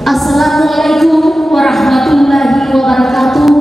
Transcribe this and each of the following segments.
Assalamualaikum warahmatullahi wabarakatuh.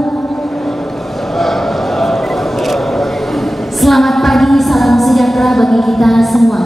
Selamat pagi, salam sejahtera bagi kita semua.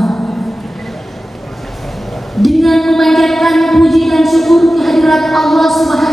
Dengan memanjatkan puji dan syukur kehadirat Allah Subhanahu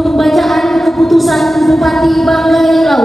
Pembacaan keputusan Bupati Banggai-Lau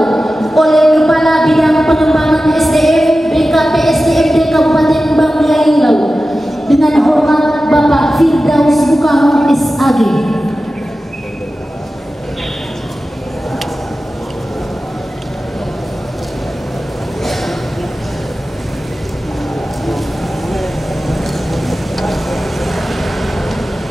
oleh Kepala Bidang Pengembangan SDM BKPSDMD Kabupaten Banggai-Lau dengan hormat Bapak Firdaus Bukama SAG.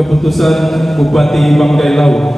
Keputusan Bupati Banggai Lau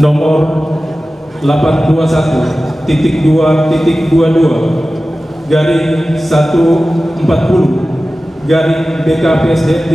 nomor 821 titik 2 titik 22 garing 140 garing BKPSDD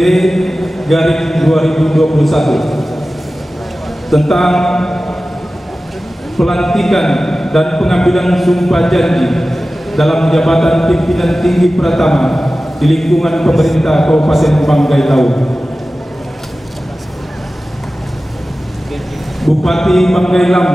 garing 2021 tentang pelantikan dan pengambilan sumpah janji dalam jabatan pimpinan tinggi Pratama di lingkungan pemerintah Kabupaten Banggai Lau. Bupati Banggai Lau,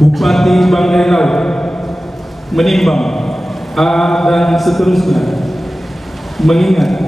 Bupati Banggai Lau menimbang A dan seterusnya mengingat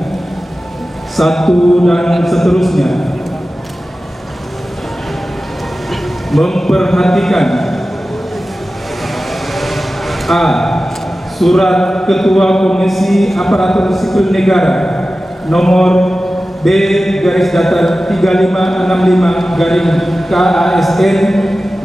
satu dan seterusnya memperhatikan A. Surat Ketua Komisi Aparatur Sipil Negara nomor B garis datar 3565 garing KASN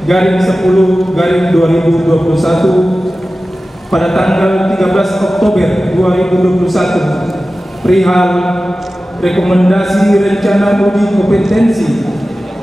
garing 10 garing 2021 pada tanggal 13 Oktober 2021 perihal rekomendasi rencana uji kompetensi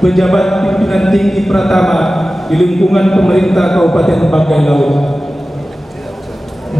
pejabat pimpinan tinggi Pratama di lingkungan pemerintah Kabupaten Banggai Lau.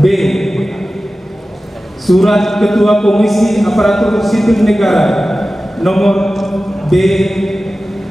B. Surat Ketua Komisi Aparatur Sipil Negara nomor B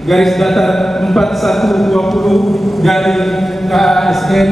garis datar 4120 garing KASN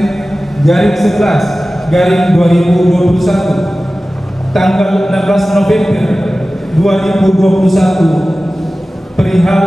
garing 11 garing 2021 tanggal 16 November 2021 perihal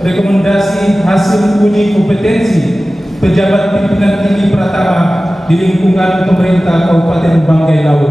rekomendasi hasil uji kompetensi pejabat pimpinan tinggi Pratama di lingkungan pemerintah Kabupaten Banggai Lau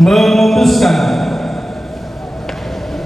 memutuskan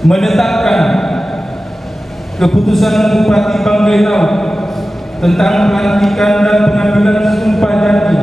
menetapkan keputusan Bupati Banggai Lau tentang pelantikan dan pengambilan sumpah janji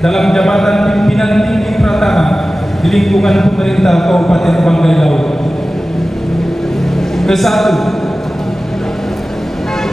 dalam jabatan pimpinan tinggi Pratama di lingkungan pemerintah Kabupaten Banggai Lau. Kesatu,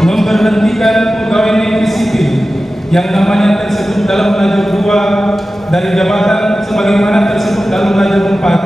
memberhentikan pegawai negeri sipil yang namanya tersebut dalam lajur dua dari jabatan sebagaimana tersebut dalam lajur empat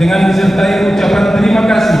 dengan disertai ucapan terima kasih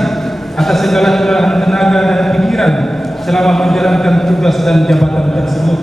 atas segala curahan tenaga dan pikiran selama menjalankan tugas dan jabatan tersebut.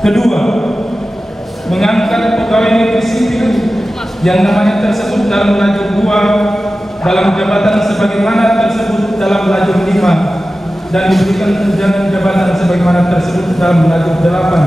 Kedua, mengangkat pegawai negeri sipil yang namanya tersebut dalam lajur dua dalam jabatan sebagaimana tersebut dalam lajur lima dan diberikan tunjangan jabatan sebagaimana tersebut dalam lajur delapan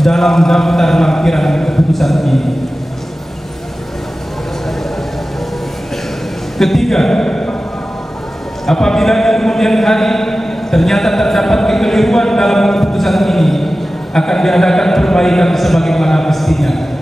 dalam daftar lampiran keputusan ini. Ketiga, apabila di kemudian hari ternyata terdapat kekeliruan dalam keputusan ini, akan diadakan perbaikan sebagaimana mestinya.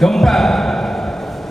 Keempat,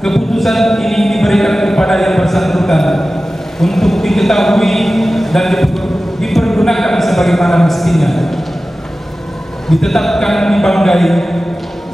keputusan ini diberikan kepada yang bersangkutan untuk diketahui dan dipergunakan sebagaimana mestinya. ditetapkan di Banggai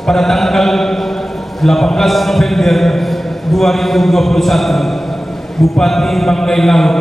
pada tanggal 18 November 2021 Bupati Banggai Laut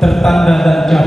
tertanda dan cap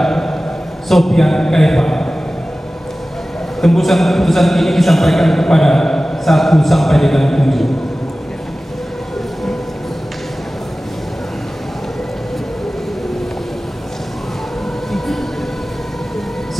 Sofian Kaifa tembusan keputusan ini disampaikan kepada satu sampai dengan tujuh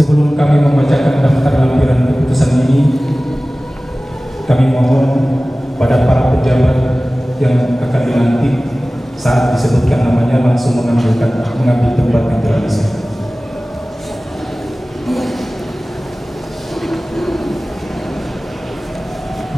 Sebelum kami membacakan daftar lampiran keputusan ini, kami mohon pada para pejabat yang akan dilantik saat disebutkan namanya langsung mengambilkan mengambil tempat yang telah disebut.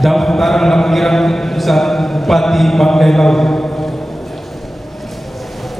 Daftar lampiran keputusan Bupati Banggai Laut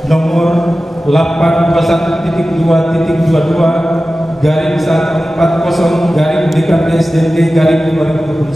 nomor 821.2.22 garing 140 garing DKP SDT garing 2021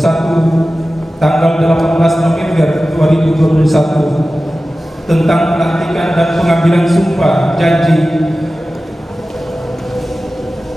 tanggal 18 November 2021 tentang pelantikan dan pengambilan sumpah janji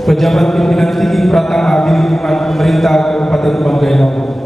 pejabat pimpinan tinggi Pratama di lingkungan pemerintah Kabupaten Banggai Lampung.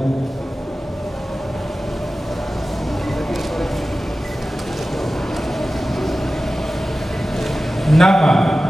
Nama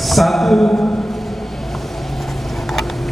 satu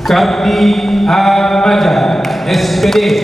Kardi Amaja SPD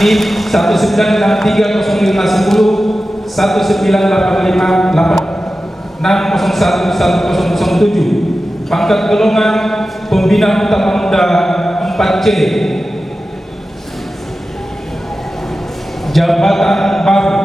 NIP 19630510 1985 pangkat golongan pembina utama muda 4C jabatan baru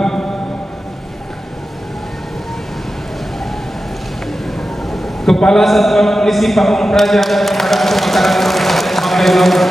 Kepala Satuan Polisi Pamung Praja dan Pemadam Kebakaran Kabupaten Laut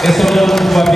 Eselon 2B.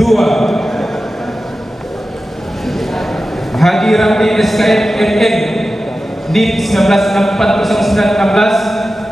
Dua Haji Ramli SKM MN di 1964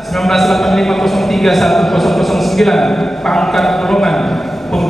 1985031009 pangkat golongan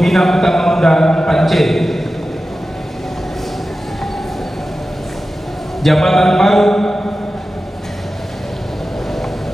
pembina muda 4C jabatan baru.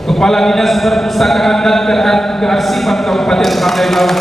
Kepala Dinas Perpustakaan dan Kearsipan Kabupaten Banggai Laut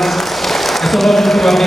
Eselon 2B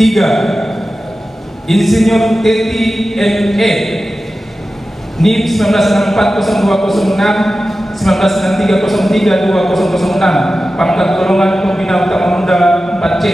Tiga. Insinyur Teti M.E. NIP 19640206 1993032006 pangkat golongan pembina utama muda 4C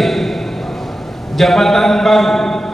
jabatan baru.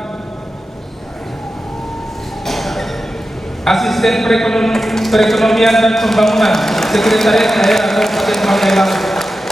Asisten perekonomian dan pembangunan sekretariat daerah Kabupaten Banggai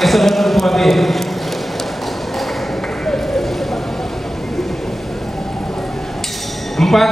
eselon 2B Empat.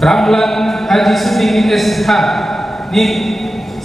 Ramlan Haji Suding SH NIK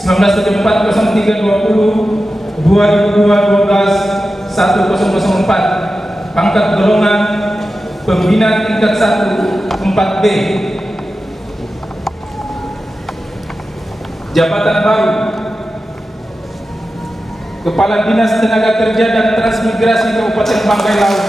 19740320 2002 12 1004 pangkat golongan pembina tingkat 1 4B jabatan baru. Kepala Dinas Tenaga Kerja dan Transmigrasi Kabupaten Banggai Laut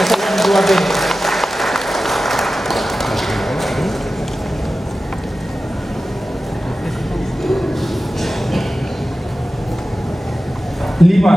Keseluruhan 2B lima.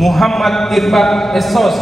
Muhammad Irfan Esos.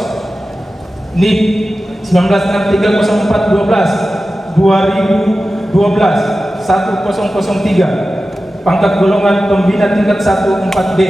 NIP 19630412 2012 1003 pangkat golongan pembina tingkat 1 4D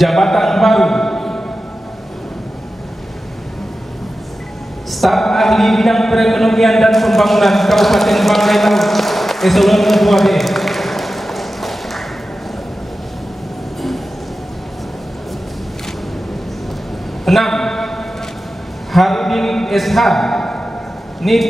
jabatan baru. Staf ahli bidang perekonomian dan pembangunan Kabupaten Banggai Laut. Eselon 2D enam Harudin SH NIP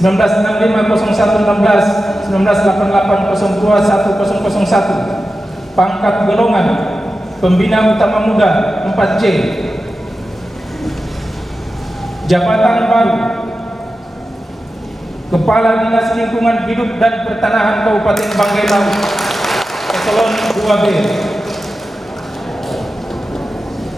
19650116 1988021001 pangkat golongan pembina utama muda 4C jabatan baru. Kepala Dinas Lingkungan Hidup dan Pertanahan Kabupaten Banggai Laut. Eselon 2B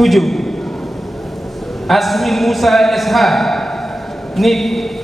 Tujuh. Asmin Musa SH NIK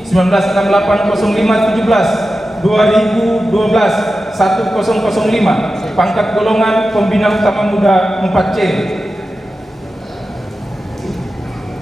19680517 2012 1005 Pangkat golongan Pembina Utama Muda 4C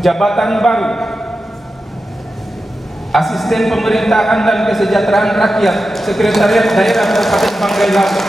Jabatan baru. Asisten Pemerintahan dan Kesejahteraan Rakyat Sekretariat Daerah Kabupaten Laut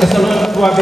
Eselon 2B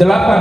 Delapan.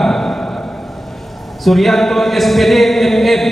Suryanto SPD MM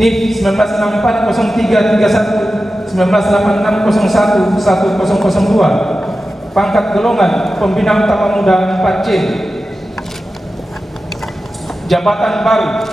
NIK 19640331 198601 1002 Pangkat golongan Pembina Utama Muda 4C Jabatan baru.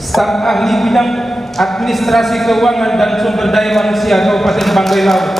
Staf Ahli Bidang Administrasi Keuangan dan Sumber Daya Manusia Kabupaten Banggai Laut.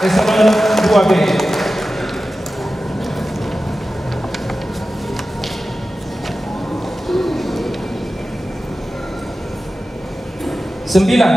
Eselon 2B Sembilan.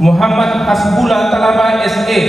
Muhammad Hasbullah Talaba SE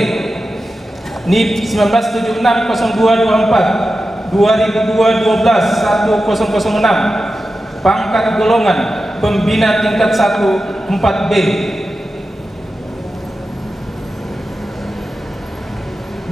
NIP 19760224 2002 12 1006 Pangkat golongan Pembina tingkat 1 4B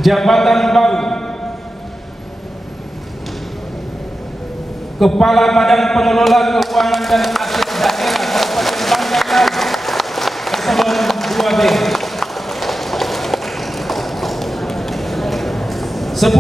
Jabatan baru. Kepala Badan Pengelola Keuangan dan Aset Daerah Kabupaten Banggai Laut Eselon 2B 10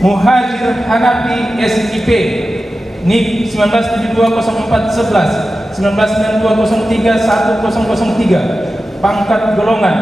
Muhajir Hanafi SIP NIP 19720411 199203 1003 Pangkat golongan.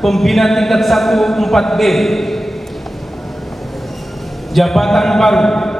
Pembina tingkat 1 4B Jabatan baru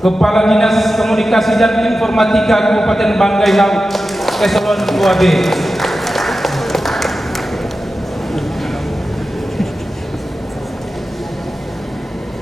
Kepala Dinas Komunikasi dan Informatika Kabupaten Banggai Laut Eselon 2B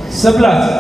Sebelas.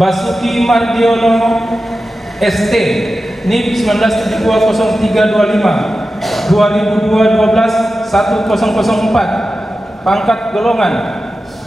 Basuki Mardiono ST NIP 19720325 2002 12 1004 Pangkat golongan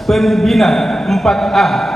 Pembina 4A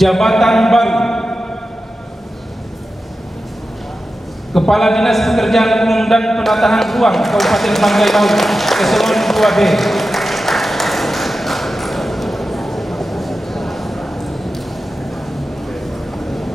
Jabatan baru Kepala Dinas Pekerjaan Umum dan Penataan Ruang Kabupaten Banggai Laut Eselon 2B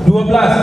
Dua belas.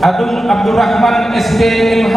Adung Abdurrahman SD MH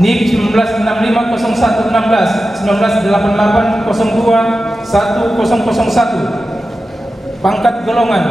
NIP 19650116 198802 1001 Pangkat golongan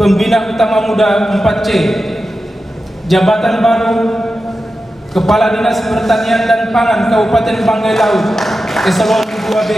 Pembina Utama Muda 4C Jabatan baru Kepala Dinas Pertanian dan Pangan Kabupaten Banggai Laut Eselon 2B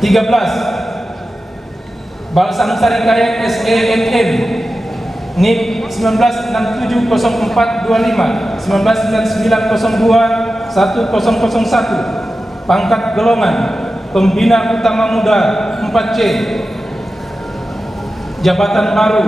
Tiga belas Balsam Sarikaya SEMM NIP 19670425 199902 1001 Pangkat golongan Pembina Utama Muda 4C Jabatan baru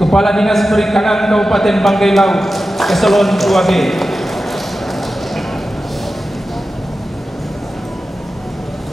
Kepala Dinas Perikanan Kabupaten Banggai Laut Eselon 2B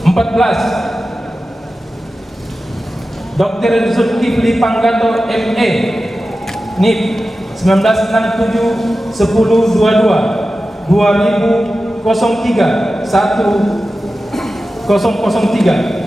Empat belas Dr. Zulkifli Panggato MA NIP 1967 1022 2003 1003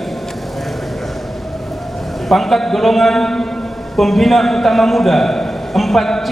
Pangkat golongan Pembina Utama Muda 4C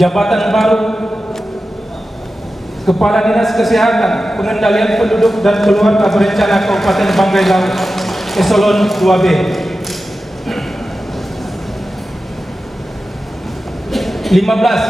Jabatan baru Kepala Dinas Kesehatan Pengendalian Penduduk dan Keluarga Berencana Kabupaten Banggai Laut Eselon 2B Lima belas.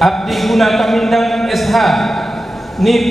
Abdi Guna Kamindang SH NIP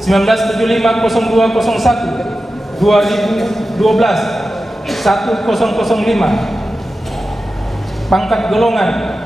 19750201 2012 1005 Pangkat golongan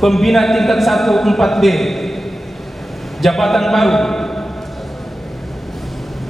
Pembina tingkat 1 4B Jabatan baru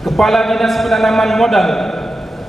Kepala Dinas Penanaman Modal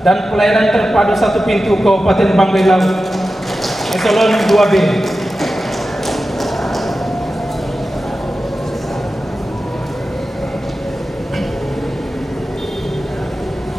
dan Pelayanan Terpadu Satu Pintu Kabupaten Banggai Laut Eselon 2B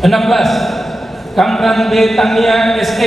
16 Kamran B. Tania NIP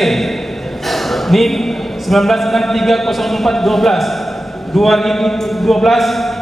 19630412 2012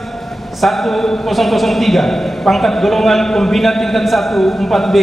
1003 Pangkat golongan pembina tingkat 1 4B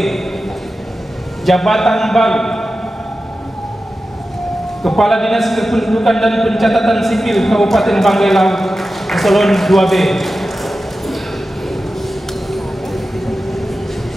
Jabatan baru. Kepala Dinas Kependudukan dan Pencatatan Sipil Kabupaten Banggai Laut Eselon 2B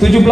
17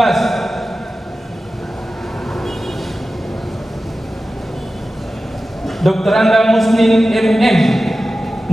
Dr. Anda Muslim MM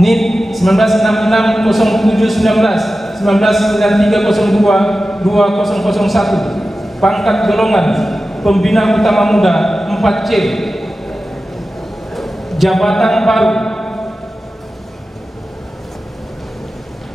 NIP 19660719 199302 2001 Pangkat golongan Pembina Utama Muda 4C Jabatan baru.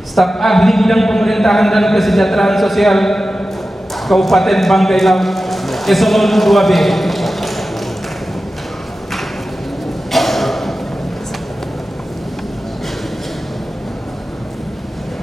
Staf Ahli Bidang Pemerintahan dan Kesejahteraan Sosial Kabupaten Banggai Laut Eselon 2B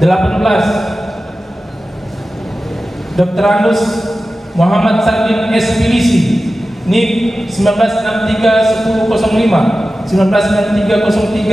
18 Dr. Anus Muhammad Salim S. Pilisi NIP 1963 1005 1993 03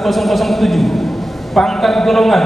1007 Pangkat golongan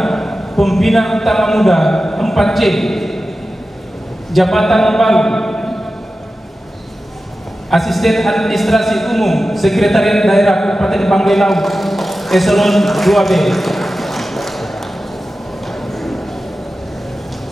Pembina Utama Muda 4C Jabatan baru Asisten Administrasi Umum Sekretariat Daerah Kabupaten Banggai Laut Eselon 2B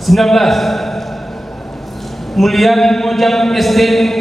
19 Mulyani Mojang STMT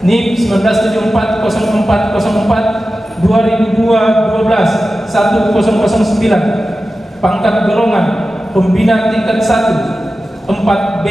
NIP 19740404 2002 12 1009 Pangkat golongan Pembina tingkat 1 4B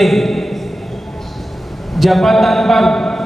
Jabatan baru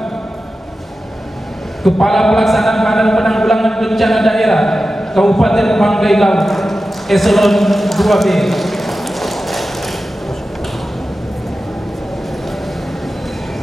Kepala Pelaksana Badan Penanggulangan Bencana Daerah Kabupaten Banggai Laut Eselon 2B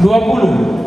20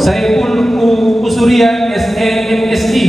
Saiful Kusuria SNMSI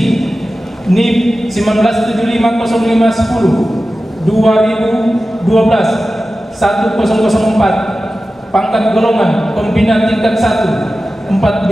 NIP 19750510 2012 1004 Pangkat golongan Pembina tingkat 1 4B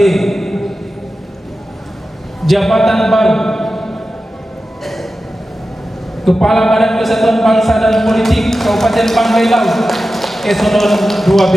Jabatan baru. Kepala Badan Kesatuan Bangsa dan Politik Kabupaten Banggai Laut Eselon 2B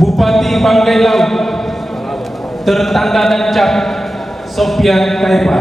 Bupati Banggai Laut tertanda dan cap Sofian Kaipa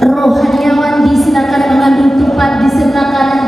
Rohaniawan disilakan mengambil tempat di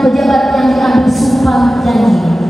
pejabat yang diambil sumpah janji.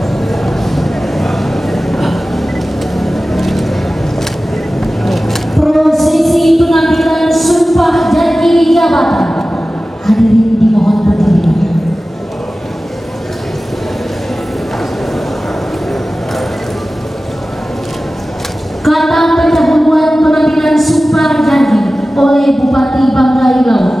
Bupati Banggai Laut.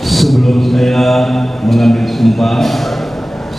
Sebelum saya mengambil sumpah,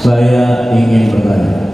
saya ingin bertanya.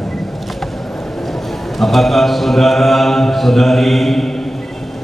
Apakah saudara-saudari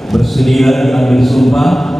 bersedia diambil sumpah?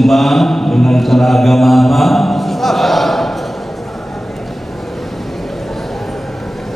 Diambil sumpah dengan cara agama apa?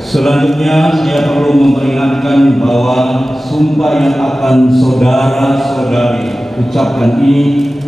Selanjutnya saya perlu memperingatkan bahwa sumpah yang akan saudara-saudari ucapkan ini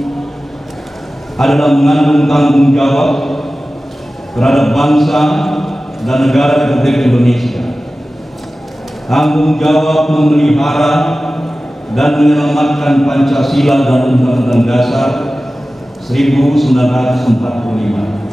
adalah mengandung tanggung jawab terhadap bangsa dan negara Republik Indonesia. Tanggung jawab memelihara dan menyelamatkan Pancasila dan Undang-Undang Dasar 1945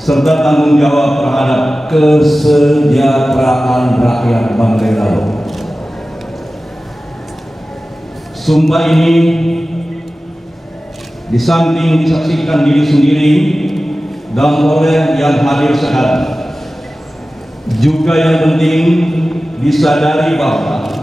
serta tanggung jawab terhadap kesejahteraan rakyat Bangkai Laut. Sumpah ini di samping disaksikan diri sendiri dan oleh yang hadir sekarang. Juga yang penting disadari bahwa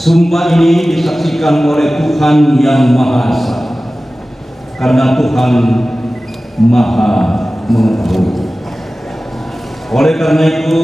sumpah ini disaksikan oleh Tuhan yang Maha Esa. Karena Tuhan Maha mengetahui. Oleh karena itu,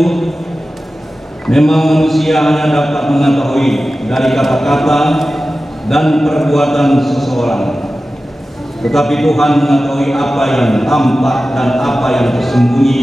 memang manusia hanya dapat mengetahui dari kata-kata dan perbuatan seseorang. Tetapi Tuhan mengetahui apa yang tampak dan apa yang tersembunyi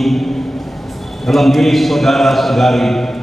dalam diri saudara-saudari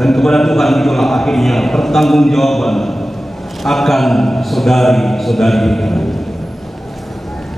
dan kepada Tuhan itulah akhirnya pertanggungjawaban akan saudari-saudari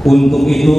Untuk itu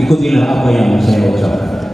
Ikutilah apa yang saya ucapkan.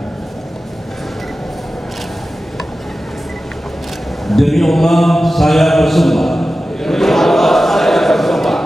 Demi Allah saya bersumpah. Demi Allah saya bersumpah.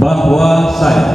Bahwa saya.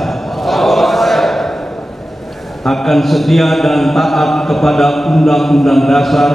Akan setia dan taat kepada Undang-Undang Dasar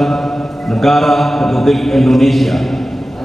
Negara Republik Indonesia.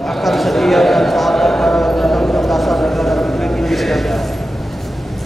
Akan setia dan taat kepada Undang-Undang Dasar Negara Republik Indonesia.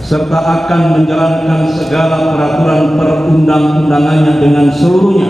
Serta akan menjalankan segala peraturan perundang-undangannya dengan seluruhnya.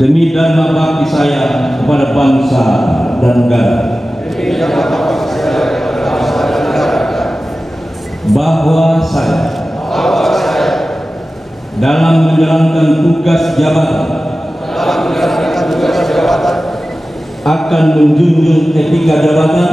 Demi dharma bakti saya kepada bangsa dan negara bahwa saya dalam menjalankan tugas jabatan akan menjunjung etika jabatan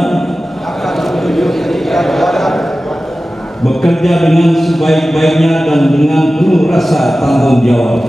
bekerja dengan sebaik-baiknya dan dengan penuh rasa tanggung jawab.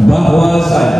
Bahwa saya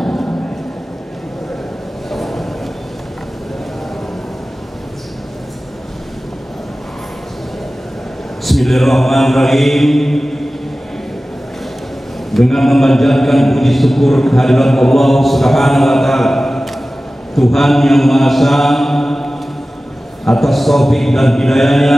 Bismillahirrahmanirrahim. Dengan memanjatkan puji syukur kehadiran Allah Subhanahu wa taala Tuhan yang Maha Esa atas taufik dan hidayahnya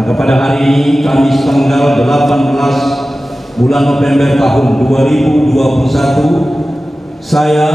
maka pada hari ini Kamis tanggal 18 bulan November tahun 2021 saya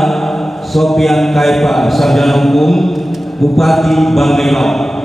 Sofian Kaipa Sarjana Hukum Bupati Banggai Laut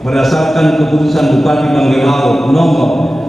berdasarkan keputusan Bupati Banggai Laut nomor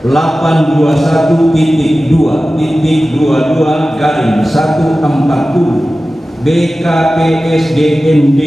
821.2.22 garing 140 BKPSDMD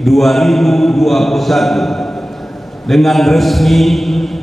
2021 dengan resmi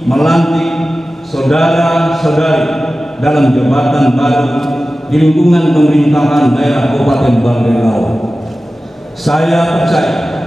melantik saudara-saudari dalam jabatan baru di lingkungan pemerintahan daerah Kabupaten Banggai Laut. Saya percaya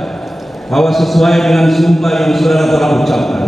bahwa sesuai dengan sumpah yang saudara telah ucapkan,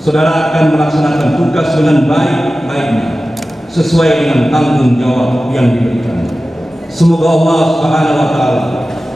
saudara akan melaksanakan tugas dengan baik-baiknya sesuai dengan tanggung jawab yang diberikan. Semoga Allah Subhanahu wa taala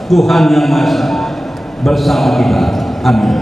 Tuhan yang Maha bersama kita. Amin.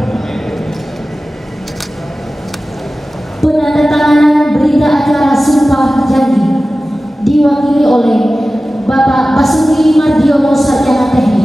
Penandatanganan berita acara Sumpah Janji diwakili oleh Bapak Basuki Mardiono Sarjana Teknik.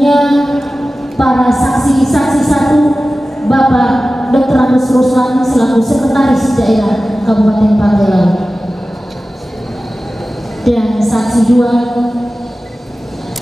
Selanjutnya para saksi-saksi satu Bapak Dr. Agus Ruslan selaku Sekretaris Daerah Kabupaten Panggilan dan saksi dua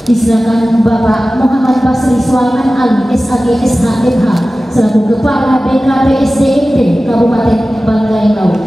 disilakan Bapak Muhammad Basri Sulaiman Ali SAG SHMH selaku Kepala BKPSDMD Kabupaten Banggai Laut.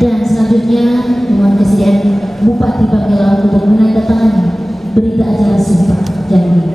Dan selanjutnya mohon kesediaan Bupati Banggai Laut untuk menandatangani berita acara sumpah janji.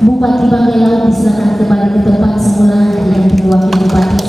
Bupati Banggai Laut disilakan kembali ke tempat semula dengan wakil bupati